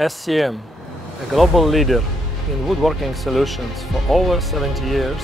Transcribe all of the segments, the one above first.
SCM, a global leader in woodworking solutions for over 70 years,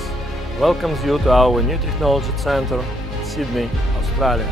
welcomes you to our new technology center in Sydney, Australia.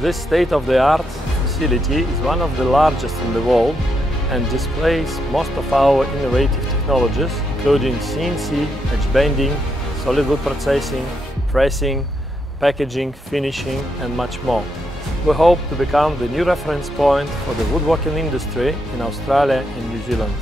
This state-of-the-art facility is one of the largest in the world and displays most of our innovative technologies, including CNC, edge bending, solid wood processing, pressing, packaging, finishing and much more. We hope to become the new reference point for the woodworking industry in Australia and New Zealand.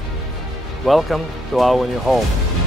Welcome to our new home.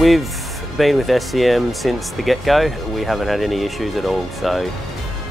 We've been with SCM since the get-go. We haven't had any issues at all, so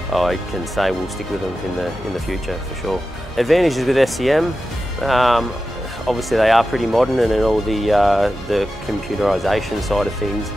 I can say we'll stick with them in the in the future for sure. Advantages with SCM, um, obviously they are pretty modern and in all the uh, the computerization side of things,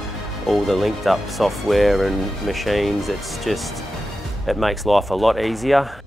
all the linked up software and machines. It's just it makes life a lot easier.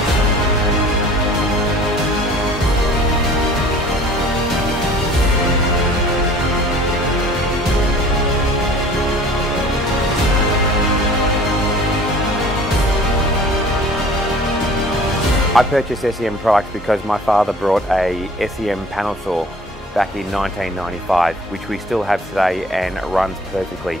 I purchased SCM products because my father brought a SCM panel saw back in 1995, which we still have today and runs perfectly.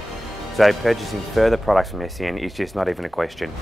So purchasing further products from SCM is just not even a question.